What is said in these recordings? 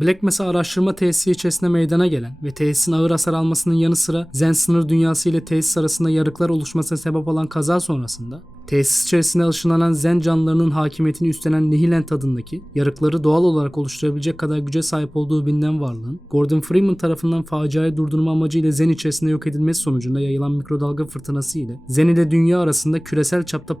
Black Mesa araştırma tesisi içerisinde meydana gelen ve tesisin ağır hasar almasının yanı sıra Zen sınır dünyası ile tesis arasında yarıklar oluşmasına sebep olan kaza sonrasında tesis içerisinde ışınlanan Zen canlılarının hakimiyetini üstlenen Nihiland adındaki yarıkları doğal olarak oluşturabilecek kadar güce sahip olduğu bilinen varlığın Gordon Freeman tarafından faciayı durdurma amacıyla Zen içerisinde yok edilmesi sonucunda yayılan mikrodalga fırtınası ile Zen ile dünya arasında küresel çapta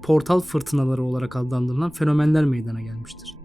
portal fırtınaları olarak adlandırılan fenomenler meydana gelmiştir.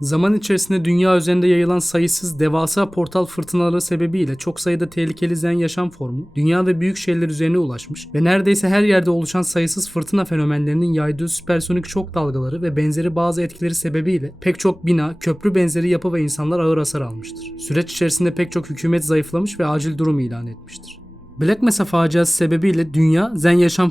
Zaman içerisinde dünya üzerinde yayılan sayısız devasa portal fırtınaları sebebiyle çok sayıda tehlikeli zen yaşam formu dünya ve büyük şehirler üzerine ulaşmış ve neredeyse her yerde oluşan sayısız fırtına fenomenlerinin yaydığı süpersonik şok dalgaları ve benzeri bazı etkileri sebebiyle pek çok bina, köprü benzeri yapı ve insanlar ağır hasar almıştır. Süreç içerisinde pek çok hükümet zayıflamış ve acil durum ilan etmiştir. Black Mesa faciası sebebiyle dünya Zen yaşam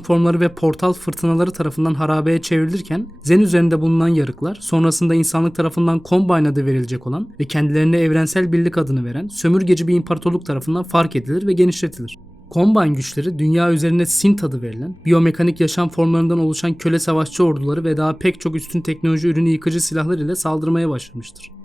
formları ve portal fırtınaları tarafından harabeye çevrilirken Zen üzerinde bulunan yarıklar sonrasında insanlık tarafından Combine adı verilecek olan ve kendilerine evrensel birlik adını veren sömürgeci bir imparatorluk tarafından fark edilir ve genişletilir. Combine güçleri dünya üzerine Sint adı verilen biyomekanik yaşam formlarından oluşan köle savaşçı orduları ve daha pek çok üstün teknoloji ürünü yıkıcı silahlar ile saldırmaya başlamıştır.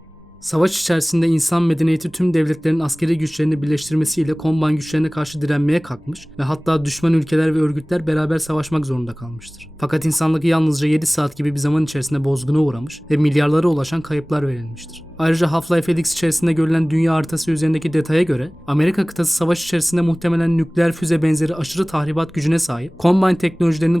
Savaş içerisinde insan medeniyeti tüm devletlerin askeri güçlerini birleştirmesiyle Combine güçlerine karşı direnmeye kalkmış ve hatta düşman ülkeler ve örgütler beraber savaşmak zorunda kalmıştır. Fakat insanlık yalnızca 7 saat gibi bir zaman içerisinde bozguna uğramış ve milyarlara ulaşan kayıplar verilmiştir. Ayrıca Half-Life Alyx içerisinde görülen dünya haritası üzerindeki detaya göre Amerika kıtası savaş içerisinde muhtemelen nükleer füze benzeri aşırı tahribat gücüne sahip Combine teknolojilerinin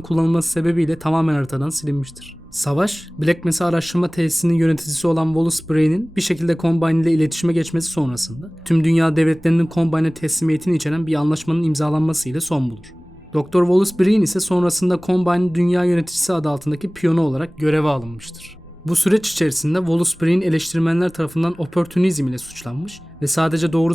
kullanılması sebebiyle tamamen haritadan silinmiştir. Savaş, Black Mesa araştırma tesisinin yöneticisi olan Wallace Bray'nin bir şekilde Combine ile iletişime geçmesi sonrasında tüm dünya devletlerinin Combine'e teslimiyetini içeren bir anlaşmanın imzalanması ile son bulur. Dr. Wallace Breen ise sonrasında Combine'ın dünya yöneticisi adı altındaki piyonu olarak göreve alınmıştır. Bu süreç içerisinde Wallace Breen eleştirmenler tarafından opportunizm ile suçlanmış ve sadece doğru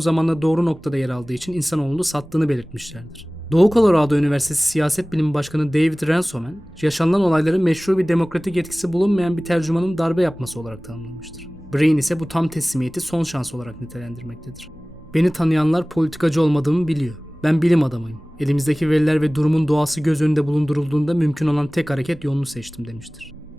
zamanda doğru noktada yer aldığı için insanoğlunu sattığını belirtmişlerdir. Doğu Colorado Üniversitesi Siyaset Bilimi Başkanı David Ransomen, yaşanılan olayları meşru bir demokratik etkisi bulunmayan bir tercümanın darbe yapması olarak tanımlamıştır. Breen ise bu tam teslimiyeti son şans olarak nitelendirmektedir. Beni tanıyanlar politikacı olmadığımı biliyor. Ben bilim adamıyım. Elimizdeki veriler ve durumun doğası göz önünde bulundurulduğunda mümkün olan tek hareket yolunu seçtim demiştir.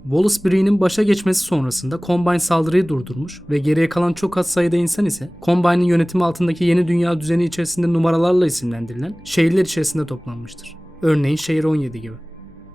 Wallace Breen'in başa geçmesi sonrasında Combine saldırıyı durdurmuş ve geriye kalan çok az sayıda insan ise Combine'in yönetimi altındaki yeni dünya düzeni içerisinde numaralarla isimlendirilen şehirler içerisinde toplanmıştır. Örneğin şehir 17 gibi.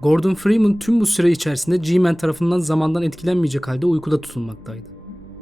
Gordon Freeman tüm bu süre içerisinde G-Man tarafından zamandan etkilenmeyecek halde uykuda tutulmaktaydı.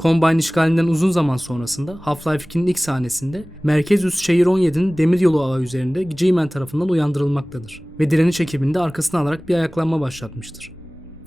Combine işgalinden uzun zaman sonrasında Half-Life 2'nin ilk sahnesinde merkez üs şehir 17'nin demiryolu ağı üzerinde G-Man tarafından uyandırılmaktadır ve direniş ekibini de arkasına alarak bir ayaklanma başlatmıştır.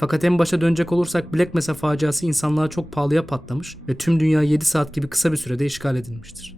Fakat en başa dönecek olursak Black Mesa faciası insanlığa çok pahalıya patlamış ve tüm dünya 7 saat gibi kısa bir sürede işgal edilmiştir.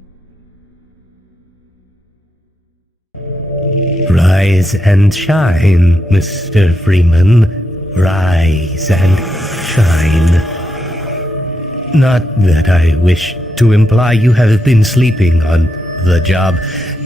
Rise and shine, Mr. Freeman. Rise and shine. Not that I wish to imply you have been sleeping on the job.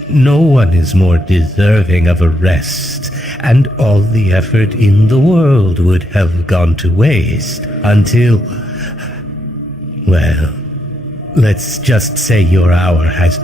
No one is more deserving of a rest, and all the effort in the world would have gone to waste until. Well, let's just say your hour has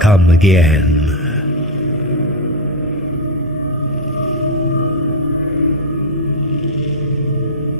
come again.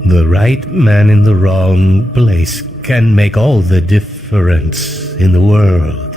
The right man in the wrong place can make all the difference in the world.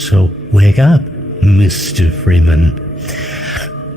So wake up, Mr. Freeman.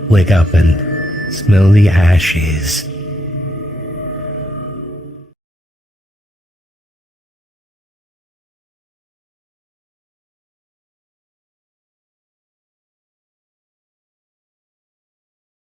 Wake up and smell the ashes.